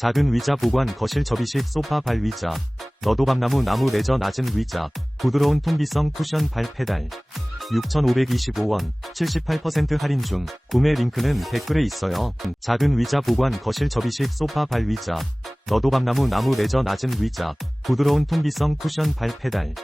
작은 의자 보관 거실 접이식 소파 발 의자. 너도 밤나무 나무 레저 낮은 의자. 부드러운 통기성 쿠션 발 페달. 6,525원, 78% 할인 중. 구매 링크는 댓글에 있어요. 작은 의자 보관 거실 접이식 소파 발 의자. 너도 밤나무 나무 레저 낮은 의자. 부드러운 통기성 쿠션 발 페달.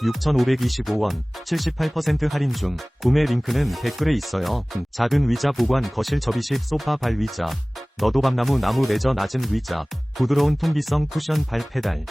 6,525원, 78% 할인 중. 구매 링크는 댓글에 있어요. 작은 의자 보관 거실 접이식 소파 발 의자. 너도 밤나무 나무 레저 낮은 의자. 부드러운 통기성 쿠션 발 페달.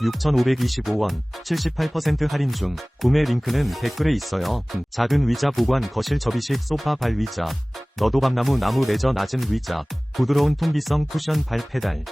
6,525원, 78% 할인 중. 구매 링크는 댓글에 있어요. 작은 의자 보관 거실 접이식 소파 발 의자. 너도 밤나무 나무 레저 낮은 의자. 부드러운 통기성 쿠션 발 페달.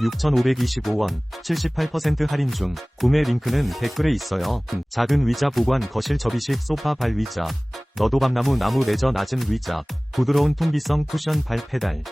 6,525원, 78% 할인 중. 구매 링크는 댓글에 있어요. 작은 의자 보관 거실 접이식 소파 발 의자. 너도 밤나무 나무 레저 낮은 의자. 부드러운 통기성 쿠션 발 페달.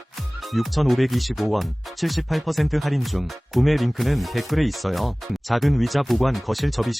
6,525원, 78% 할인 중. 구매 링크는 댓글에 있어요. 작은 의자 보관 거실 접이식